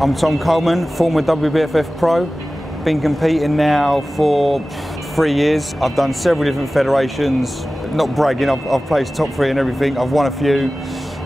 I'm Tom Coleman, former WBFF pro. Been competing now for three years. I've done several different federations. Not bragging, I've, I've placed top three and everything. I've won a few.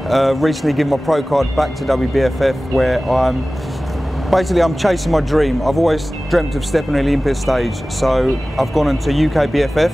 Uh, recently given my pro card back to WBFF where I'm basically I'm chasing my dream. I've always dreamt of stepping on the Olympia stage. So I've gone into UK BFF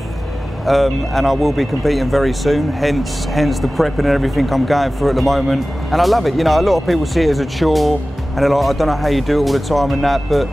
um, and I will be competing very soon. Hence, hence the prepping and everything I'm going through at the moment. And I love it. You know, a lot of people see it as a chore and they're like, I don't know how you do it all the time and that, but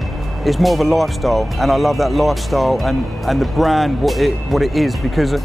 it's more of a lifestyle. And I love that lifestyle and, and the brand, what it, what it is, because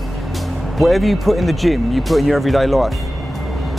whatever you put in the gym, you put in your everyday life.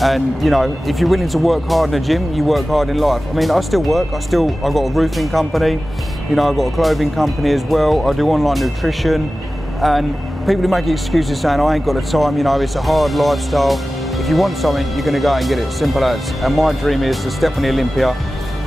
And you know, if you're willing to work hard in the gym, you work hard in life. I mean, I still work. I still, I've got a roofing company. You know, I've got a clothing company as well. I do online nutrition, and people who make excuses saying I ain't got the time. You know, it's a hard lifestyle. If you want something, you're going to go and get it. Simple as. And my dream is to step on the Olympia.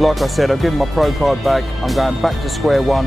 Like I said, I've given my pro card back. I'm going back to square one,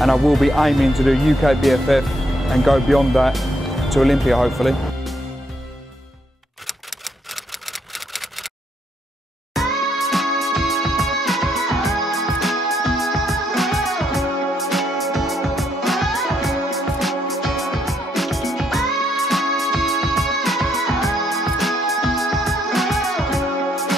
and I will be aiming to do UK BFF and go beyond that to Olympia, hopefully.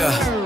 Yeah.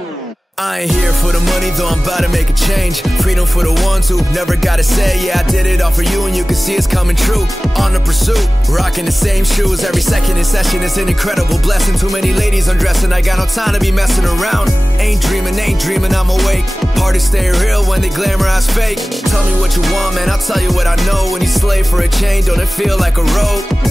I ain't here for the money, though I'm about to make a change. Freedom for the ones who never gotta say, Yeah, I did it all for you, and you can see it's coming true. On the pursuit, rocking the same shoes. Every second in session is an incredible blessing. Too many ladies undressing, I got no time to be messing around. Ain't dreaming, ain't dreaming, I'm awake. Hard to stay real when they glamorize fake. Tell me what you want, man, I'll tell you what I know. When you slave for a chain, don't it feel like a rope?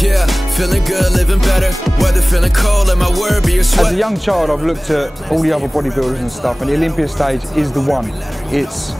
Yeah, feeling good, living better. Weather feeling cold, let my word be a sweat. As a young child, I've looked at all the other bodybuilders and stuff, and the Olympia stage is the one. It's,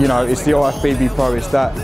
you know, it's the IFBB Pro. It's that.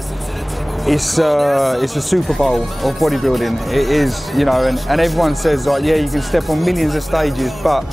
It's uh, it's a Super Bowl of bodybuilding. It is, you know, and, and everyone says like, yeah, you can step on millions of stages, but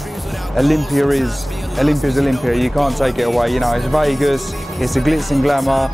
Olympia is Olympia's Olympia. You can't take it away. You know, it's Vegas. It's the glitz and glamour.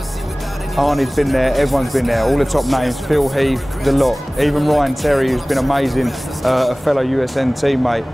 Arnie's been there, everyone's been there, all the top names, Phil Heath, the lot. Even Ryan Terry, who's been amazing, uh, a fellow USN teammate,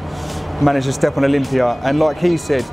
managed to step on Olympia. And like he said,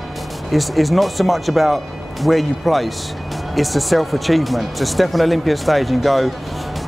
it's, it's not so much about where you place, it's the self-achievement. To step on Olympia stage and go,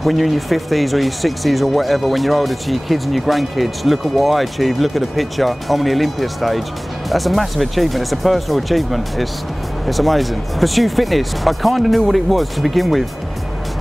when you're in your 50s or your 60s or whatever, when you're older to your kids and your grandkids, look at what I achieved, look at the picture, I'm on the Olympia stage. That's a massive achievement, it's a personal achievement. It's, it's amazing. Pursue fitness. I kind of knew what it was to begin with,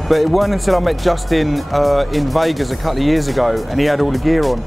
but it wasn't until I met Justin uh, in Vegas a couple of years ago and he had all the gear on.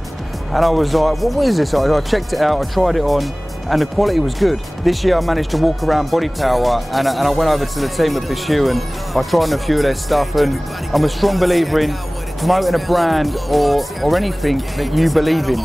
And I was like, what is this? I, I checked it out, I tried it on, and the quality was good. This year I managed to walk around Body Power and, and I went over to the team at Pursue and I tried on a few of their stuff and I'm a strong believer in promoting a brand or, or anything that you believe in.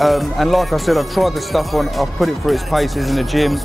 Um, and like I said, I've tried the stuff on, I've put it through its paces in the gym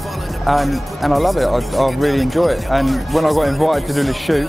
and, and I love it. I, I really enjoy it. And when I got invited to do the shoot,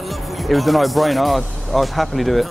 it was a no-brainer. I'd, I'd happily do it.